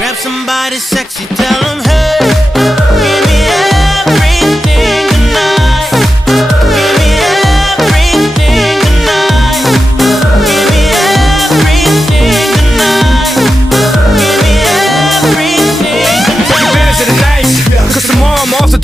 Grab somebody sexy, tell them, hey, give me everything tonight. Give me everything tonight. Give me everything tonight. Give me everything the tomorrow I'm off to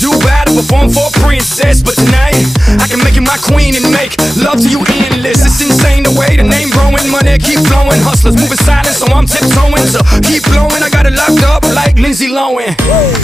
perform for a princess. But tonight, I can make you my queen and make love to you endless. It's insane the way the name growing, money keep flowing. Hustlers moving silent, so I'm tiptoeing. So keep blowing, it locked up like Lindsay Lohan.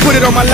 Put it on my life.